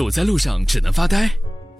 堵在路上只能发呆？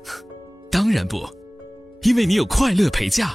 当然不，因为你有快乐陪驾。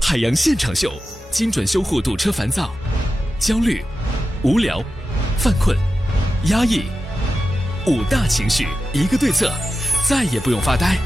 海洋现场秀，精准修护堵车烦躁、焦虑、无聊、犯困、压抑五大情绪，一个对策，再也不用发呆。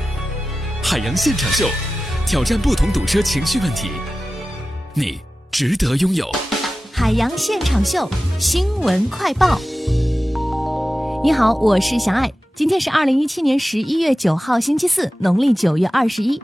海洋现场秀，挑战不同堵车情绪问题，你值得拥有。海洋现场秀新闻快报。你好，我是小爱。今天是二零一七年十一月九号，星期四，农历九月二十一。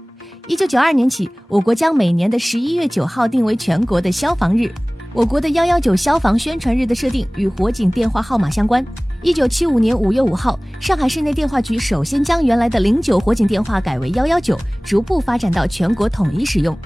一九九二年起，我国将每年的十一月九号定为全国的消防日。我国的幺幺九消防宣传日的设定与火警电话号码相关。一九七五年五月五号，上海市内电话局首先将原来的零九火警电话改为幺幺九，逐步发展到全国统一使用。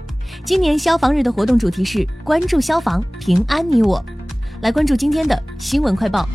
今年消防日的活动主题是关注消防，平安你我。来关注今天的新闻快报。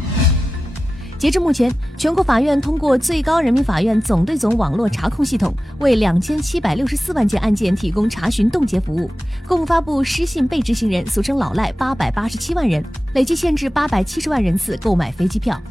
截至目前，全国法院通过最高人民法院总对总网络查控系统，为两千七百六十四万件案件提供查询冻结服务，共发布失信被执行人（俗称老赖）八百八十七万人，累计限制八百七十万人次购买飞机票。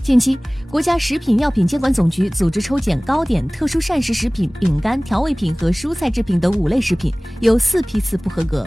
近期，国家食品药品监管总局组织抽检糕点、特殊膳食食品、饼干、调味品和蔬菜制品等五类食品，有四批次不合格。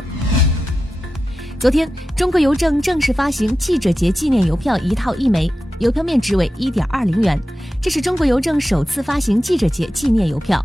昨天，中国邮政正式发行记者节纪念邮票一套一枚。邮票面值为一点二零元，这是中国邮政首次发行记者节纪念邮票。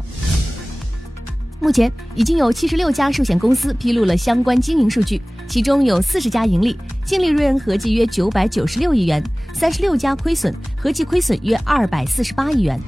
目前已经有七十六家寿险公司披露了相关经营数据，其中有四十家盈利，净利润合计约九百九十六亿元；三十六家亏损，合计亏损约二百四十八亿元。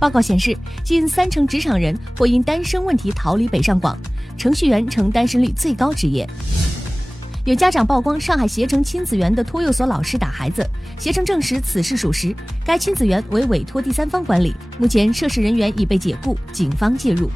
报告显示，近三成职场人或因单身问题逃离北上广，程序员成单身率最高职业。有家长曝光上海携程亲子园的托幼所老师打孩子，携程证实此事属实。该亲子园为委托第三方管理，目前涉事人员已被解雇，警方介入。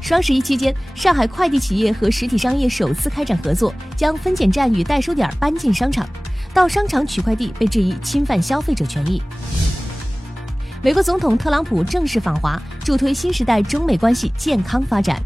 双十一期间，上海快递企业和实体商业首次开展合作，将分拣站与代收点搬进商场。到商场取快递被质疑侵犯消费者权益。美国总统特朗普正式访华，助推新时代中美关系健康发展。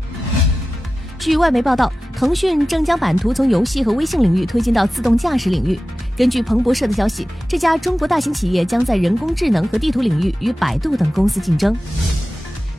据外媒报道。腾讯正将版图从游戏和微信领域推进到自动驾驶领域。根据彭博社的消息，这家中国大型企业将在人工智能和地图领域与百度等公司竞争。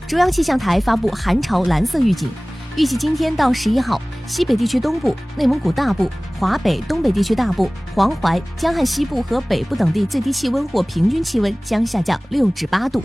中央气象台发布寒潮蓝色预警，预计今天到十一号，西北地区东部、内蒙古大部、华北、东北地区大部、黄淮、江汉西部和北部等地最低气温或平均气温将下降六至八度。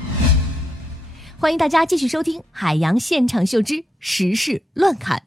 欢迎大家继续收听《海洋现场秀之时事乱侃》。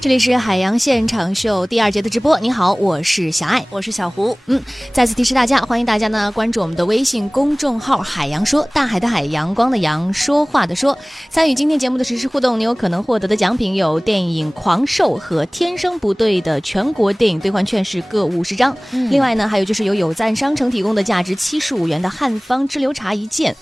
这里是海洋现场秀第二节的直播。你好，我是小爱，我是小胡。嗯，再次提示大家，欢迎大家呢关注我们的微信公众号“海洋说”，大海的海，阳光的阳，说话的说。参与今天节目的实时互动，你有可能获得的奖品有电影《狂兽》和《天生不对》的全国电影兑换券是各五十张。另外呢，还有就是由有赞商城提供的价值七十五元的汉方支流茶一件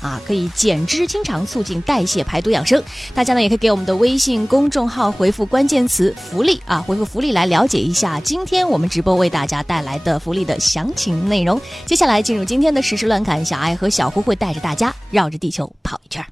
啊，可以减脂清肠，促进代谢，排毒养生。大家呢也可以给我们的微信公众号回复关键词。福利啊，回复福利来了解一下今天我们直播为大家带来的福利的详情内容。接下来进入今天的实时乱侃，小爱和小胡会带着大家绕着地球跑一圈。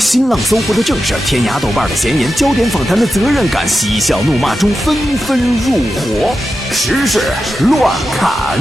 新浪搜狐的正事，天涯豆瓣的闲言，焦点访谈的责任感，嬉笑怒骂中纷纷入伙，时事乱侃。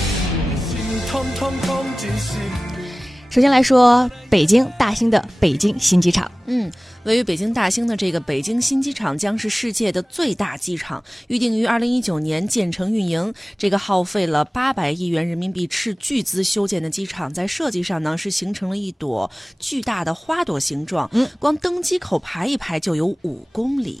首先来说北京大兴的北京新机场，嗯。位于北京大兴的这个北京新机场将是世界的最大机场，预定于二零一九年建成运营。这个耗费了八百亿元人民币斥巨资修建的机场，在设计上呢是形成了一朵巨大的花朵形状。嗯，光登机口排一排就有五公里。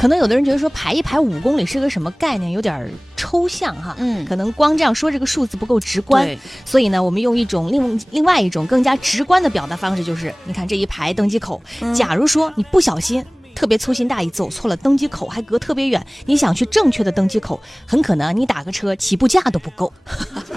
可能有的人觉得说排一排五公里是个什么概念，有点抽象哈。嗯，可能光这样说这个数字不够直观。所以呢，我们用一种另另外一种更加直观的表达方式，就是你看这一排登机口，假如说你不小心特别粗心大意走错了登机口，还隔特别远，你想去正确的登机口，很可能你打个车起步价都不够。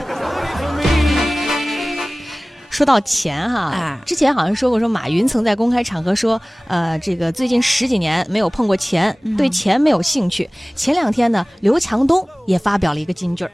说到钱哈，之前好像说过，说马云曾在公开场合说，呃，这个最近十几年没有碰过钱，对钱没有兴趣。前两天呢，刘强东也发表了一个金句儿，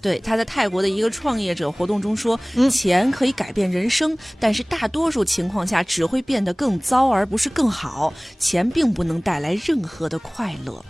对，他在泰国的一个创业者活动中说，钱可以改变人生，但是大多数情况下只会变得更糟，而不是更好。钱并不能带来任何的快乐。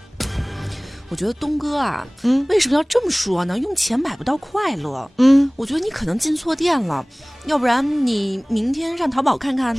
我觉得东哥啊，嗯为什么要这么说呢？用钱买不到快乐。嗯，我觉得你可能进错店了，要不然你明天上淘宝看看。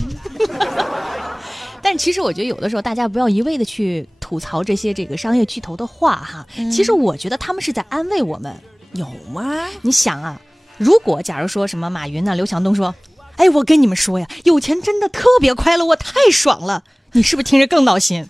但其实我觉得有的时候大家不要一味的去吐槽这些这个商业巨头的话哈，嗯其实我觉得他们是在安慰我们。有吗？你想啊，如果假如说什么马云呢、刘强东说，哎，我跟你们说呀，有钱真的特别快乐，我太爽了，你是不是听着更闹心？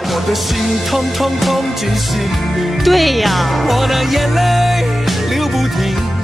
我的心痛痛痛进心里，对呀。我的眼泪流不停。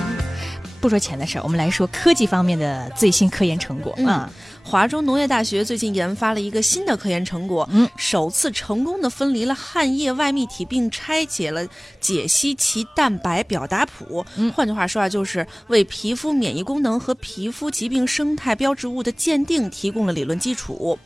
不说钱的事儿，我们来说科技方面的最新科研成果、嗯啊。华中农业大学最近研发了一个新的科研成果，嗯首次成功的分离了汗液外泌体，并拆解了解析其蛋白表达谱。嗯换句话说啊，就是为皮肤免疫功能和皮肤疾病生态标志物的鉴定提供了理论基础。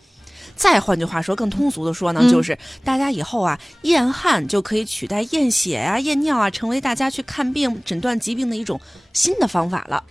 再换句话说，更通俗的说呢，嗯就是大家以后啊，验汗就可以取代验血啊、验尿啊，成为大家去看病、诊断疾病的一种新的方法了。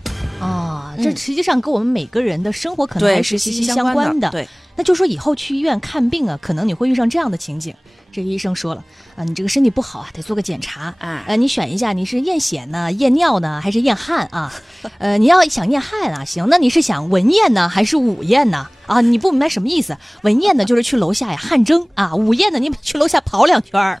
啊，嗯这实际上跟我们每个人的生活可能，还是息息息相关的。对，那就说以后去医院看病啊，可能你会遇上这样的情景。这个医生说了啊，你这个身体不好啊，得做个检查。哎呃，你选一下，你是验血呢、验尿呢，还是验汗啊？呃，你要想验汗啊，行，那你是想文验呢，还是武验呢？啊，你不明白什么意思？文验呢，就是去楼下呀汗蒸啊；武验呢，你去楼下跑两圈儿。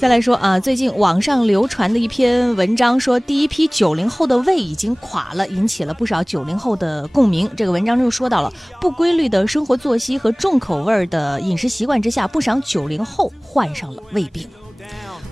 再来说啊，最近网上流传的一篇文章说，第一批九零后的胃已经垮了，引起了不少九零后的共鸣。这个文章就说到了不规律的生活作息和重口味的饮食习惯之下，不少九零后患上了胃病。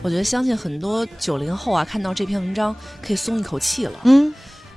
我觉得相信很多九零后啊，看到这篇文章可以松一口气了。嗯，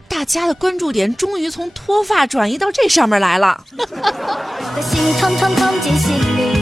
大家的关注点终于从脱发转移到这上面来了。的心痛痛痛进心里，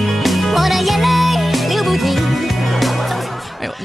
我的眼泪流不停。哎呦，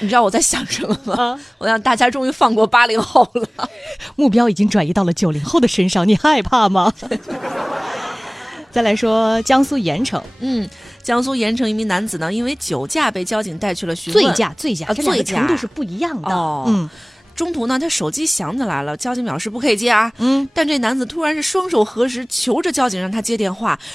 你你知道我在想什么吗？啊我想大家终于放过八零后了。目标已经转移到了九零后的身上，你害怕吗？再来说江苏盐城嗯，江苏盐城一名男子呢，因为酒驾被交警带去了询问。醉驾，醉驾，啊这两个醉驾程度是不一样的。哦嗯中途呢，他手机响起来了，交警表示不可以接啊。嗯，但这男子突然是双手合十，求着交警让他接电话，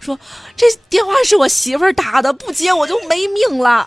说这电话是我媳妇儿打的，不接我就没命了。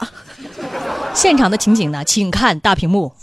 现场的情景呢，请看大屏幕。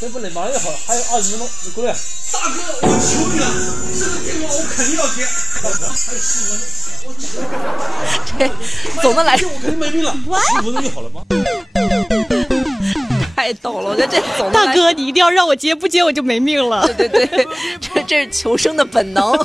这不能马上就好，还有二十分钟，你过来。大哥，我求你了，这个电话我肯定要接。还有十分钟，这总的来说我肯定没命了，十五分钟就好了吗？太逗了，我觉得这总大哥，你一定要让我接，不接我就没命了。对对对，这这是求生的本能。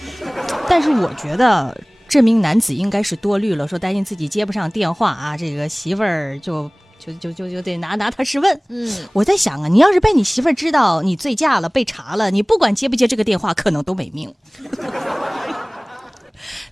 但是我觉得这名男子应该是多虑了，说担心自己接不上电话啊，这个媳妇儿就就就就就得拿拿他试问。嗯，我在想啊，你要是被你媳妇儿知道你醉驾了、被查了，你不管接不接这个电话，可能都没命。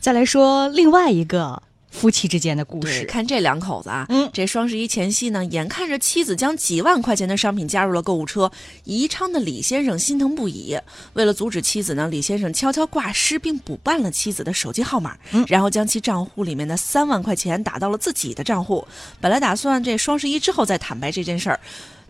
再来说另外一个夫妻之间的故，事，看这两口子啊，嗯这双十一前夕呢，眼看着妻子将几万块钱的商品加入了购物车，宜昌的李先生心疼不已。为了阻止妻子呢，李先生悄悄挂失并补办了妻子的手机号码，嗯然后将其账户里面的三万块钱打到了自己的账户。本来打算这双十一之后再坦白这件事儿。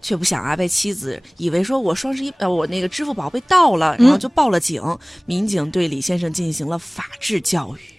却不想啊，被妻子以为说我双十一呃我那个支付宝被盗了，然后就报了警。民警对李先生进行了法制教育。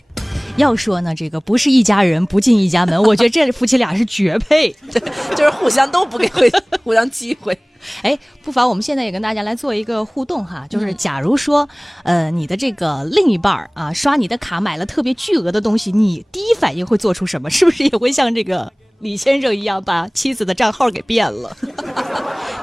要说呢，这个不是一家人不进一家门，我觉得这夫妻俩是绝配。就是互相都不给回 互相机会。哎，不妨我们现在也跟大家来做一个互动哈，就是假如说，呃，你的这个另一半儿啊，刷你的卡买了特别巨额的东西，你第一反应会做出什么？是不是也会像这个李先生一样，把妻子的账号给变了？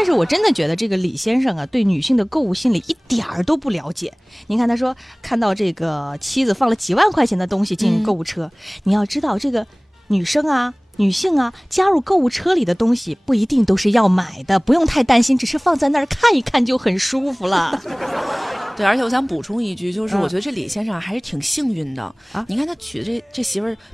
但是我真的觉得这个李先生啊，对女性的购物心理一点儿都不了解。您看，他说看到这个妻子放了几万块钱的东西进购物车，你要知道这个女生啊。女性啊，加入购物车里的东西不一定都是要买的，不用太担心，只是放在那儿看一看就很舒服了。对，而且我想补充一句，就是嗯我觉得这李先生啊还是挺幸运的啊你看他娶的这这媳妇儿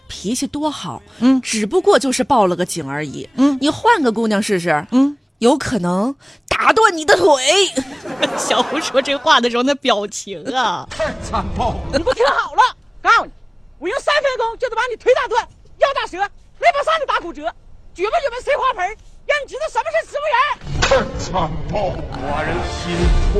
脾气多好，嗯只不过就是报了个警而已。嗯你换个姑娘试试，嗯，有可能打断你的腿。小胡说这话的时候那表情啊，太残暴了。你给我听好了，告诉你，我用三分钟就能把你腿打断、腰打折、肋巴扇子打骨折，举吧举吧碎花盆，让你知道什么是植物人。太残暴，寡人心痛。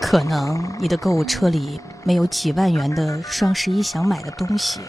可能你的购物车里没有几万元的双十一想买的东西，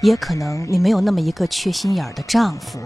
也可能你没有那么一个缺心眼儿的丈夫，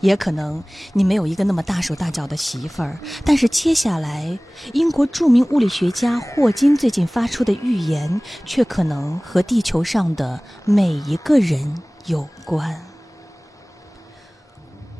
也可能你没有一个那么大手大脚的媳妇儿。但是接下来，英国著名物理学家霍金最近发出的预言，却可能和地球上的每一个人有关。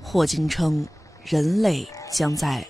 霍金称，人类将在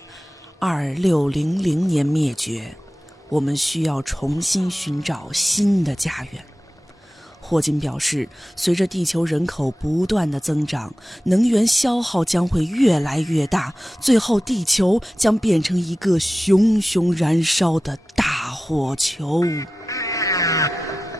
二六零零年灭绝，我们需要重新寻找新的家园。霍金表示，随着地球人口不断的增长，能源消耗将会越来越大，最后地球将变成一个熊熊燃烧的大火球。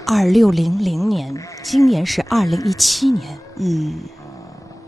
二六零零年，今年是二零一七年，嗯，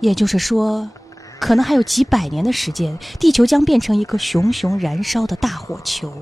也就是说，可能还有几百年的时间，地球将变成一个熊熊燃烧的大火球。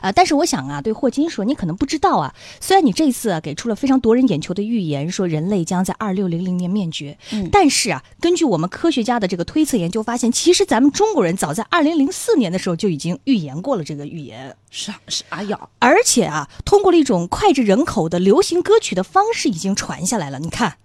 啊、但是我想啊，对霍金说，你可能不知道啊，虽然你这次啊给出了非常夺人眼球的预言，说人类将在二六零零年灭绝，嗯但是啊，根据我们科学家的这个推测研究发现，其实咱们中国人早在二零零四年的时候就已经预言过了这个预言。啥啥呀？而且啊，通过了一种脍炙人口的流行歌曲的方式已经传下来了。你看，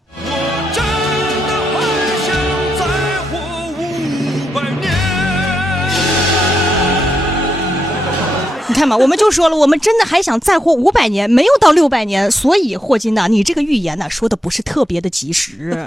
看嘛，我们就说了，我们真的还想再活五百年，没有到六百年，所以霍金呐，你这个预言呢说的不是特别的及时。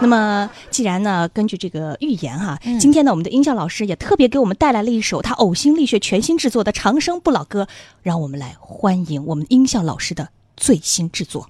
那么，既然呢，根据这个预言哈，今天呢，我们的音效老师也特别给我们带来了一首他呕心沥血全新制作的《长生不老歌》，让我们来欢迎我们音效老师的最新制作。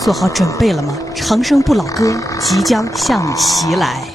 做好准备了吗？《长生不老歌》即将向你袭来。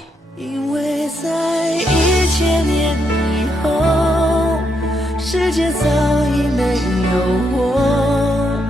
世界早已没有我。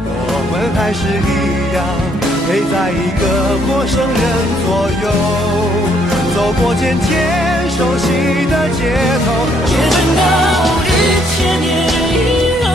我们还是一样，陪在一个陌生人左右，走过渐渐熟悉的街头。也等到一千年以后，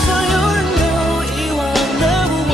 所有人都遗忘了我。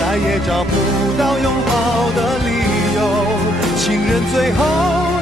再也找不到拥抱的理由，情人最后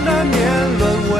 难免沦为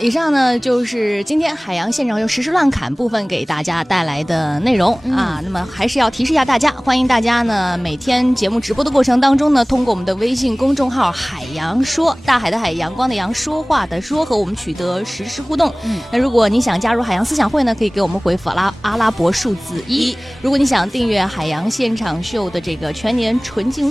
以上呢就是今天海洋现场秀实时乱砍部分给大家带来的内容、啊。那么还是要提示一下大家，欢迎大家呢每天节目直播的过程当中呢，通过我们的微信公众号“海洋说”，大海的海，阳光的阳，说话的说，和我们取得实时互动。嗯，那如果你想加入海洋思想会呢，可以给我们回复阿拉阿拉伯数字一。如果你想订阅海洋现场秀的这个全年纯净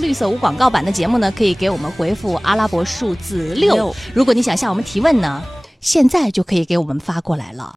绿色无广告版的节目呢，可以给我们回复阿拉伯数字六六。如果你想向我们提问呢，现在就可以给我们发过来了。